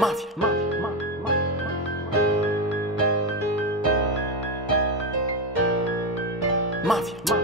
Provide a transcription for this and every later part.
骂街骂街骂街骂街骂街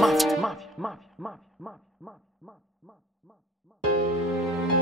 mafia, mafia, mafia, mafia, mafia, mafia, mafia, mafia. mafia.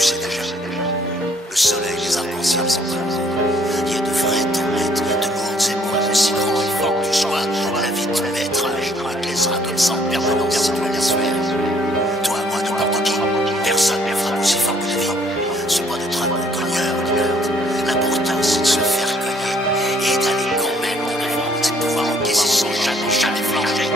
tu sais déjà. Le soleil, les arcs-en-ciel sont prêts.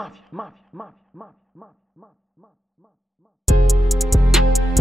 mafia, mafia, mafia, mafia, mafia, mafia, mafia. mafia.